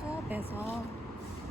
수업에서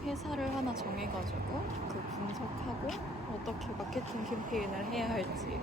회사를 하나 정해가지고 그 분석하고 어떻게 마케팅 캠페인을 해야 할지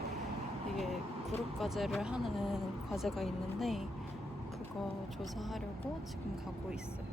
이게 그룹 과제를 하는 과제가 있는데 그거 조사하려고 지금 가고 있어요.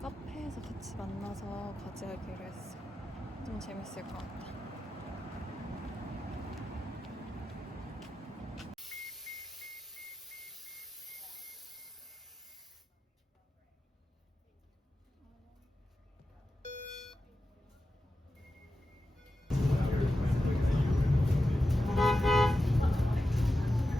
카페에서 같이 만나서 과제하기로 했어요. 좀 재밌을 것 같아.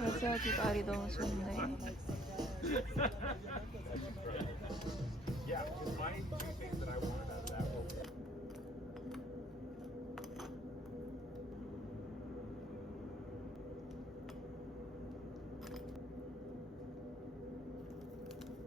과제하기 날이 너무 좋네.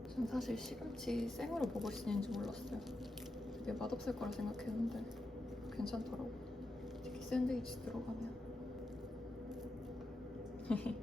전 사실 시금치 생으로 먹을 수 있는지 몰랐어요. 되게 맛없을 거라 생각했는데 괜찮더라고. 특히 샌드위치 들어가면.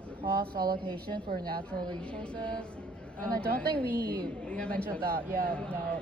cost allocation for natural resources. And I don't think we mentioned that. Yeah, no.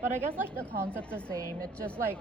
But I guess like the concept's the same. It's just like,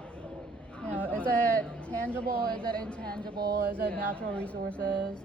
you know, is it tangible? Is it intangible? Is it natural resources?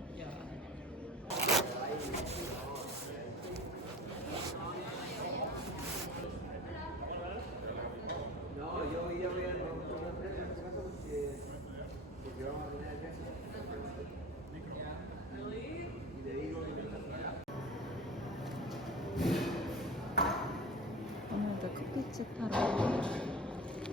오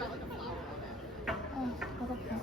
아, 배고파.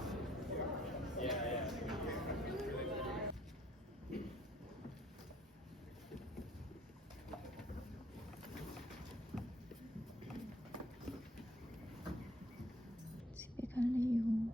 집에 갈래요.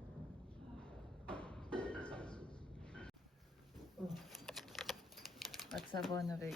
Let's have one of each.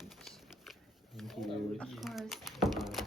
Of course.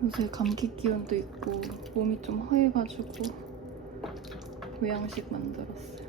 요새 감기 기운도 있고 몸이 좀 허해가지고 보양식 만들었어요.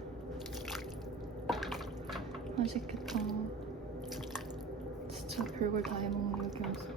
맛있겠다. 진짜 별걸 다 해먹는 느낌이었어.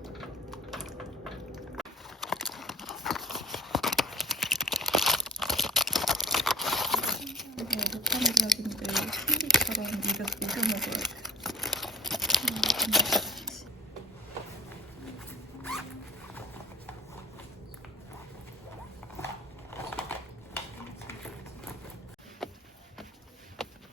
이게 목감기약인데 캔디처럼 입에 녹여 먹어야 돼.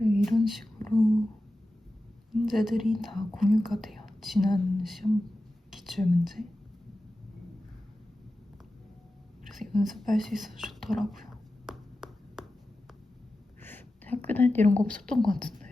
그리고 이런 식으로 문제들이 다 공유가 돼요. 지난 시험 기출 문제. 그래서 연습할 수 있어서 좋더라고요. 학교 다닐 때 이런 거 없었던 것 같은데.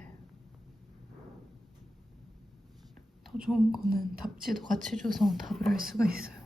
더 좋은 거는 답지도 같이 줘서 답을 할 수가 있어요.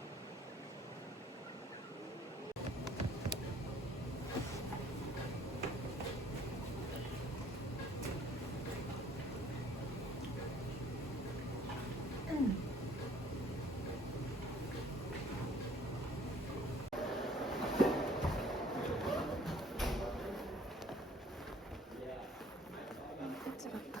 찍었다.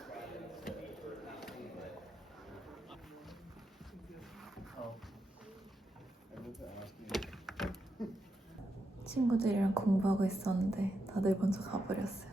친구들이랑 공부하고 있었는데 다들 먼저 가버렸어요.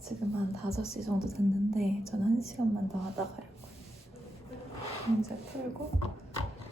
지금 한 5시 정도 됐는데 저는 1시간만 더 하다 가려고요. 문제 풀고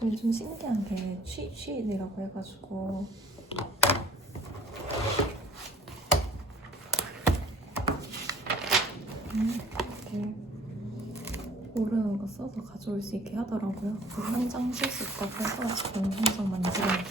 이게 좀 신기한 게 취취이라고 해가지고 음, 이렇게 모르는 거 써서 가져올 수 있게 하더라고요. 그 현장 실습과 해서 지금 현장 만들어 놨어요.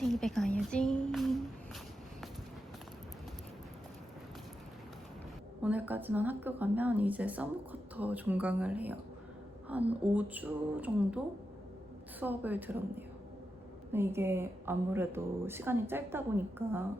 집에 가야지. 오늘까지만 학교 가면 이제 서브쿼터 종강을 해요. 한 5주 정도 수업을 들었네요. 근데 이게 아무래도 시간이 짧다 보니까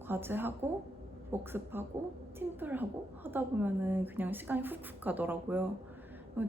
과제하고 복습하고 팀플하고 하다 보면은 그냥 시간이 훅훅 가더라고요.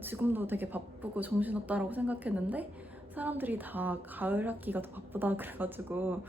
지금도 되게 바쁘고 정신없다라고 생각했는데 사람들이 다 가을 학기가 더 바쁘다 그래가지고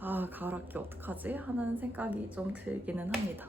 아 가을 학기 어떡하지 하는 생각이 좀 들기는 합니다.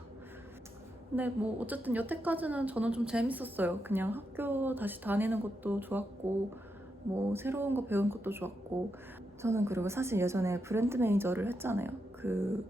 근데 뭐 어쨌든 여태까지는 저는 좀 재밌었어요. 그냥 학교 다시 다니는 것도 좋았고 뭐 새로운 거 배운 것도 좋았고 저는 그리고 사실 예전에 브랜드 매니저를 했잖아요. 그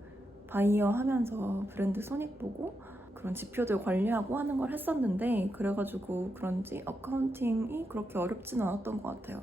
바이어 하면서 브랜드 손익 보고 그런 지표들 관리하고 하는 걸 했었는데 그래가지고 그런지 어카운팅이 그렇게 어렵지는 않았던 것 같아요.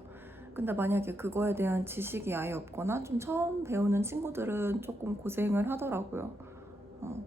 근데 만약에 그거에 대한 지식이 아예 없거나 좀 처음 배우는 친구들은 조금 고생을 하더라고요. 어,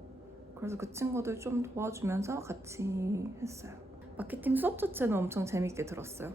그래서 그 친구들 좀 도와주면서 같이 했어요. 마케팅 수업 자체는 엄청 재밌게 들었어요.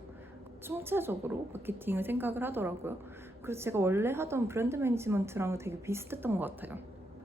총체적으로 마케팅을 생각을 하더라고요. 그래서 제가 원래 하던 브랜드 매니지먼트랑 되게 비슷했던 것 같아요.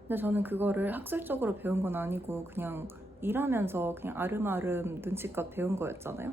근데 저는 그거를 학술적으로 배운 건 아니고 그냥 일하면서 그냥 아름아름 눈치껏 배운 거였잖아요.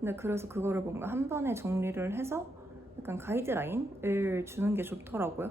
근데 그래서 그거를 뭔가 한 번에 정리를 해서 약간 가이드라인을 주는 게 좋더라고요.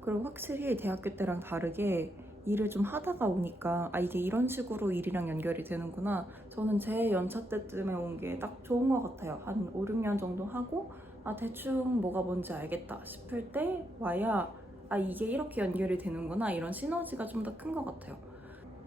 그리고 확실히 대학교 때랑 다르게 일을 좀 하다가 오니까 아 이게 이런 식으로 일이랑 연결이 되는구나. 저는 제 연차 때쯤에 온 게 딱 좋은 것 같아요. 한 5, 6년 정도 하고 아 대충 뭐가 뭔지 알겠다 싶을 때 와야 아 이게 이렇게 연결이 되는구나 이런 시너지가 좀 더 큰 것 같아요.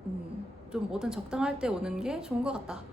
음, 좀 뭐든 적당할 때 오는 게 좋은 것 같다.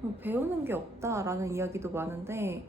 뭐 배우는 게 없다라는 이야기도 많은데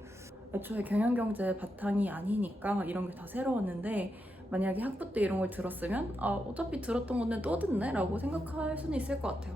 애초에 경영경제 바탕이 아니니까 이런 게 다 새로웠는데 만약에 학부 때 이런 걸 들었으면 아 어차피 들었던 건데 또 듣네? 라고 생각할 수는 있을 것 같아요.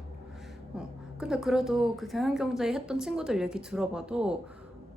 어. 근데 그래도 그 경영경제 했던 친구들 얘기 들어봐도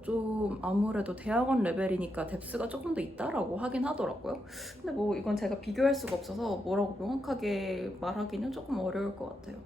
좀 아무래도 대학원 레벨이니까 뎁스가 조금 더 있다라고 하긴 하더라고요. 근데 뭐 이건 제가 비교할 수가 없어서 뭐라고 명확하게 말하기는 조금 어려울 것 같아요